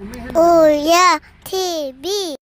우야 TV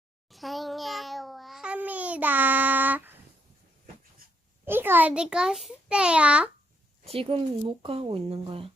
생일합니다. 이거 어디 거 쓰세요? 지금 녹화하고 있는 거야.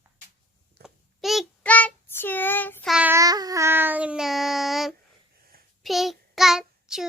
피카츄 사랑하는 피카츄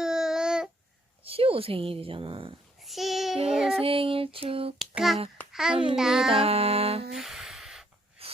시우 생일이잖아. 시우. 생일 축하합니다.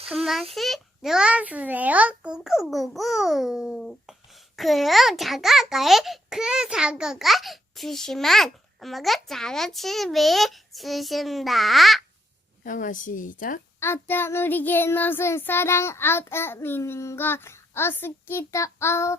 한 번씩 넣어주세요. 구구구구. 그럼 자가가에 그 자가가 주시면 엄마가 자가집에 주신다. 형아 시작. 어떤 우리에게 너는 사랑 아니는 것 어스키도 어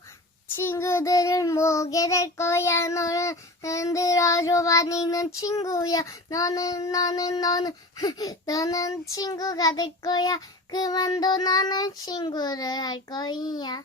친구들을 모게 될 거야. 너는 흔들어줘 봐니는 친구야. 너는 너는 너는 너는 친구가 될 거야. 그만둬. 나는 친구를 할 거야.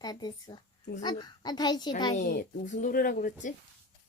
다 됐어. 무슨 아 다시 다시 아니 무슨 노래라고 그랬지?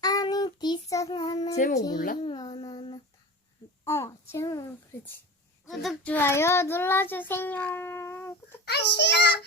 아니 디서나는 제목 몰라? 친구는 어 제목 그렇지. 구독 좋아요 눌러주세요. 아 시험 맞아요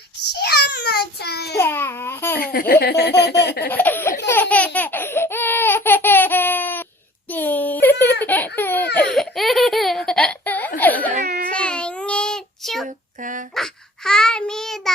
생일 축하. 축하합니다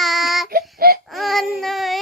오늘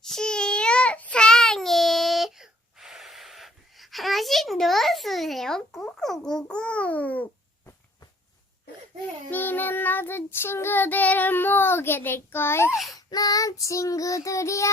시우 생일 하나씩 넣어주세요. 구구구구. 너도 친구들을 모으게 될 거야. 넌 친구들이야.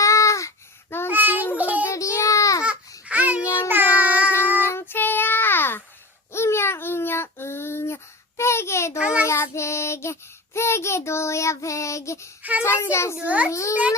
넌 친구들이야. 인형도 생명체야. 인형, 인형, 인형. 베개도야, 베개. 베개도야, 베개. 천장씩 있는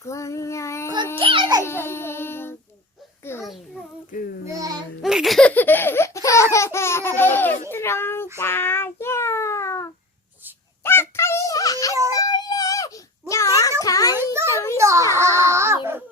꿈여행. 끝. 그 들어가요. 야,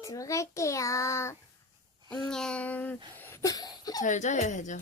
들어갈게요. 안녕. 잘 자요 해줘.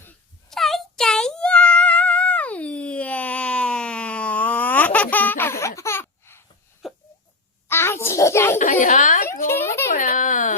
아, 진짜. 아야 그거 올 거야.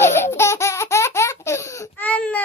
오늘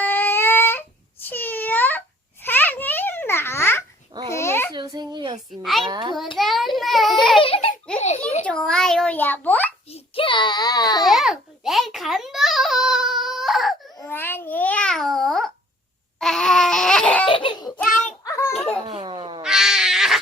시우 생일나? 어, 오늘 시우 생일이었습니다. 아이, 그러면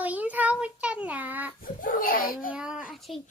파워 인사하고 있잖아. 안녕. 아직.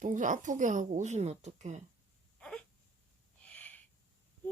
동생 아프게 하고 웃으면 어떡해.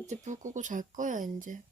이제 불 끄고 잘 거야 이제.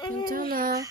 괜찮아.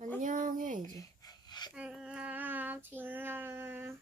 안녕해 이제. 안녕, 진영.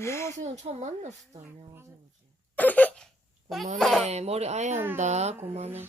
안녕하세요. 처음 만났어. 안녕하세요지. 그만해. 머리 아예 한다. 그만해.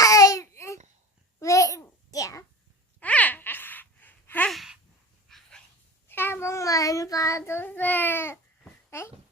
아이, 왜, 야. 아, 아. 새해 복 많이 받으세요. 에?